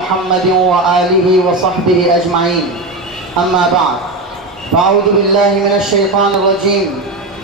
محمد وآله وصحبه أجمعين. أما بعد فأعوذ بالله من الشيطان الرجيم.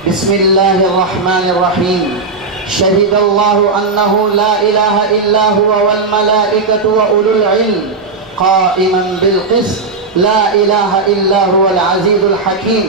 بسم الله الرحمن الرحيم. شهد الله أنه لا إله إلا هو والملائكة وأولو العلم. قائما بالقسط لا إله إلا هو العزيز الحكيم.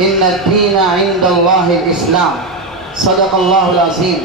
إن الدين عند الله الإسلام. صدق الله العظيم.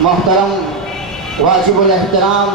محترم واجب الاحترام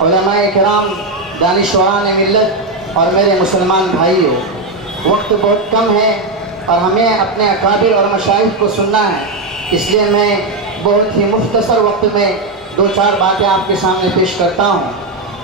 علماء کرام، دانشوران ملت اور میرے مسلمان بھائیوں وقت بہت کم ہے اور ہمیں اپنے اکابر اور مشاہد کو سننا ہے۔ اس لیے میں بہت ہی مختصر وقت میں دو چار باتیں آپ کے سامنے پیش کرتا ہوں۔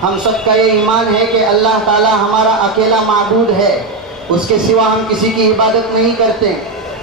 ہم سب کا یہ ایمان ہے کہ اللہ تعالی ہمارا اکیلا معبود ہے۔ اس کے سوا ہم کسی کی عبادت نہیں کرتے،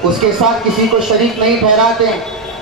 اس کے ساتھ کسی کو شریک نہیں ٹھہراتے۔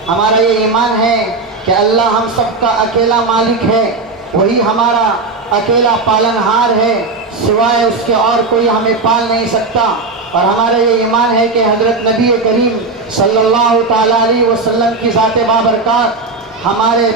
ہمارا یہ ایمان ہے کہ اللہ ہم سب کا اکیلا مالک ہے۔ وہی ہمارا اکیلا پالنہار ہے، سوائے اس کے اور کوئی ہمیں پال نہیں سکتا۔ اور ہمارا یہ ایمان ہے کہ حضرت نبی کریم صلی اللہ تعالیٰ علیہ وسلم کی ذات بابرکات ہمارے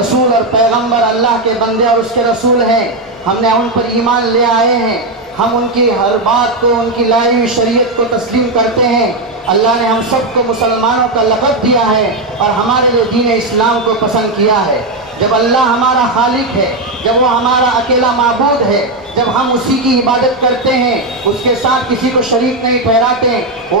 رسول اور پیغمبر اللہ کے بندے اور اس کے رسول ہیں۔ ہم نے ان پر ایمان لے آئے ہیں۔ ہم ان کی ہر بات کو، ان کی لائی ہوئی شریعت کو تسلیم کرتے ہیں۔ اللہ نے ہم سب کو مسلمانوں کا لقب دیا ہے اور ہمارے لیے دین اسلام کو پسند کیا ہے۔ جب اللہ ہمارا خالق ہے، جب وہ ہمارا اکیلا معبود ہے، جب ہم اسی کی عبادت کرتے ہیں، اس کے ساتھ کسی کو شریک نہیں ٹھہراتے، وہ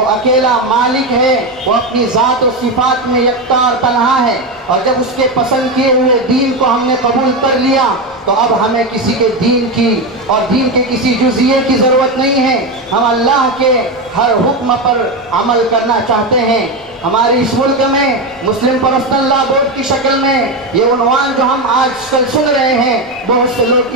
اکیلا مالک ہے، وہ اپنی ذات و صفات میں یکتا اور تنہا ہے۔ اور جب اس کے پسند کیے ہوئے دین کو ہم نے قبول کر لیا، تو اب ہمیں کسی کے دین کی اور دین کے کسی جزیے کی ضرورت نہیں ہے۔ ہم اللہ کے ہر حکم پر عمل کرنا چاہتے ہیں۔ ہمارے اس ملک میں مسلم پرست اللہ بورڈ کی شکل میں یہ عنوان جو ہم آج کل سن رہے ہیں، بہت سے لوگ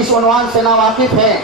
اس عنوان سے ناواقف ہیں۔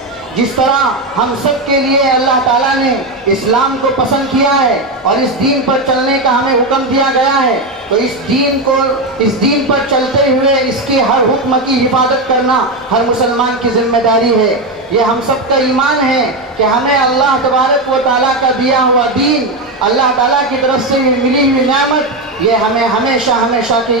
جس طرح ہم سب کے لیے اللہ تعالیٰ نے اسلام کو پسند کیا ہے اور اس دین پر چلنے کا ہمیں حکم دیا گیا ہے، تو اس دین کو، اس دین پر چلتے ہوئے اس کے ہر حکم کی حفاظت کرنا ہر مسلمان کی ذمہ داری ہے۔ یہ ہم سب کا ایمان ہے کہ ہمیں اللہ تبارک و تعالیٰ کا دیا ہوا دین اللہ تعالیٰ کی طرف سے ملی ہوئی نعمت یہ ہمیں ہمیشہ ہمیشہ کی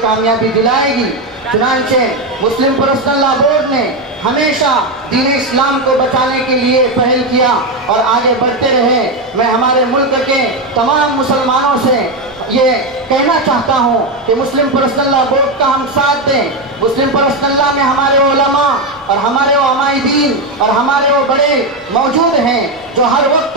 کامیابی دلائے گی۔ چنانچہ مسلم پرسنل اللہ بورڈ نے ہمیشہ دین اسلام کو بچانے کے لیے پہل کیا اور آگے بڑھتے رہے۔ میں ہمارے ملک کے تمام مسلمانوں سے یہ کہنا چاہتا ہوں کہ مسلم پرست اللہ بورڈ کا ہم ساتھ دیں۔ مسلم پرست اللہ میں ہمارے علماء اور ہمارے وہ دین اور ہمارے وہ بڑے موجود ہیں جو ہر وقت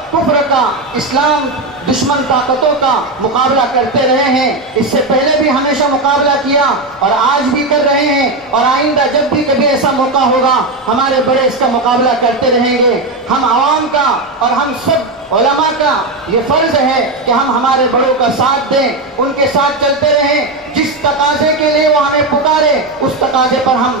کفر کا، اسلام، دشمن طاقتوں کا مقابلہ کرتے رہے ہیں۔ اس سے پہلے بھی ہمیشہ مقابلہ کیا اور آج بھی کر رہے ہیں۔ اور آئندہ جب بھی کبھی ایسا موقع ہوگا، ہمارے بڑے اس کا مقابلہ کرتے رہیں گے۔ ہم عوام کا اور ہم سب علماء کا یہ فرض ہے کہ ہم ہمارے بڑوں کا ساتھ دیں۔ ان کے ساتھ چلتے رہیں۔ جس تقاضے کے لیے وہ ہمیں پکارے، اس تقاضے پر ہم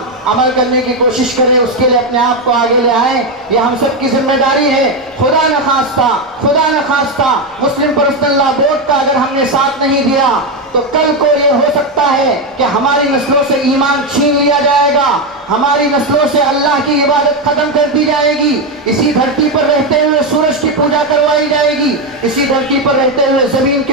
عمل کرنے کی کوشش کریں، اس کے لیے اپنے آپ کو آگے لے آئیں۔ یہ ہم سب کی ذمہ داری ہے۔ خدا نخواستہ خدا نخواستہ، مسلم پرست اللہ بورڈ کا اگر ہم نے ساتھ نہیں دیا تو کل کو یہ ہو سکتا ہے کہ ہماری نسلوں سے ایمان چھین لیا جائے گا۔ ہماری نسلوں سے اللہ کی عبادت ختم کر دی جائے گی۔ اسی دھرتی پر رہتے ہوئے سورج کی پوجا کروائی جائے گی۔ اسی دھرتی پر رہتے ہوئے زمین کی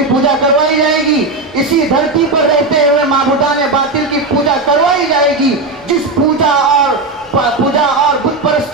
پوجا کروائی جائے گی۔ اسی دھرتی پر رہتے ہوئے معبودان باطل کی پوجا کروائی جائے گی۔ جس پوجا اور پوجا اور بت پرستی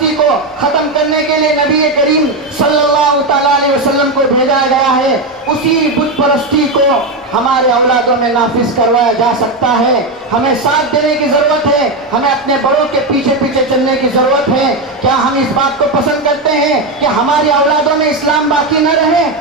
کو ختم کرنے کے لیے نبی کریم صلی اللہ تعالیٰ علیہ وسلم کو بھیجا گیا ہے، اسی بت پرستی کو ہمارے اولادوں میں نافذ کروایا جا سکتا ہے۔ ہمیں ساتھ دینے کی ضرورت ہے، ہمیں اپنے بڑوں کے پیچھے پیچھے چلنے کی ضرورت ہے۔ کیا ہم اس بات کو پسند کرتے ہیں کہ ہماری اولادوں میں اسلام باقی نہ رہے؟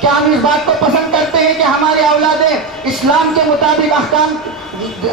کیا ہم اس بات کو پسند کرتے ہیں کہ ہمارے اولادیں اسلام کے مطابق احکام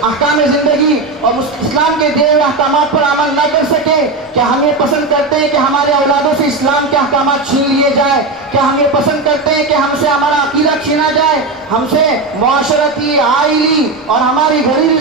احکام زندگی اور اسلام کے دیے احکامات پر عمل نہ کر سکے، کیا ہم یہ پسند کرتے ہیں کہ ہمارے اولادوں سے اسلام کے احکامات چھین لیے جائے؟ کیا ہم یہ پسند کرتے ہیں کہ ہم سے ہمارا عقیدہ چھینا جائے؟ ہم سے معاشرتی آئلی اور ہماری گھریلو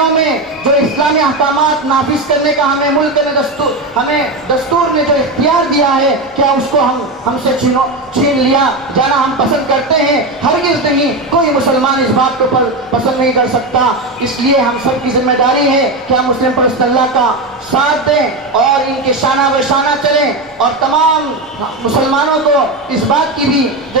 زندگیوں میں جو اسلامی احکامات نافذ کرنے کا ہمیں ملک نے دستور ہمیں دستور نے جو اختیار دیا ہے، کیا اس کو ہم ہم سے چھینو چھین لیا، جانا ہم پسند کرتے ہیں؟ ہرگز نہیں۔ کوئی مسلمان اس بات کو پسند نہیں کر سکتا۔ اس لیے ہم سب کی ذمہ داری ہے کہ ہم مسلم پرست اللہ کا ساتھ دیں اور ان کے شانہ و شانہ چلیں اور تمام مسلمانوں کو اس بات کی بھی جو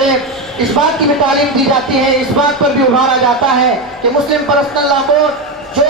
اس بات کی بھی تعلیم دی جاتی ہے، اس بات پر بھی ابھارا جاتا ہے کہ مسلم پرست اللہ کو جو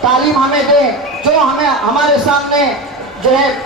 تعلیم ہمیں دیں، جو ہمیں، ہمارے سامنے جو ہے،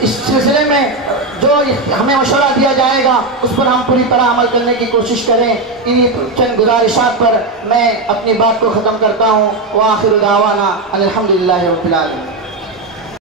اس سلسلے میں جو ہمیں مشورہ دیا جائے گا، اس پر ہم پوری طرح عمل کرنے کی کوشش کریں۔ انہی چند گزارشات پر میں اپنی بات کو ختم کرتا ہوں۔ وآخر دعوانا الحمدللہ رب العالمین۔